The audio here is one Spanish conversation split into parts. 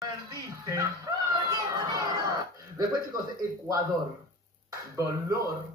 Perdiste. Después, chicos, Ecuador. Dolor.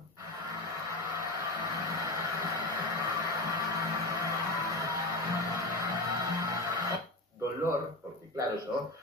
Dolor, porque claro, yo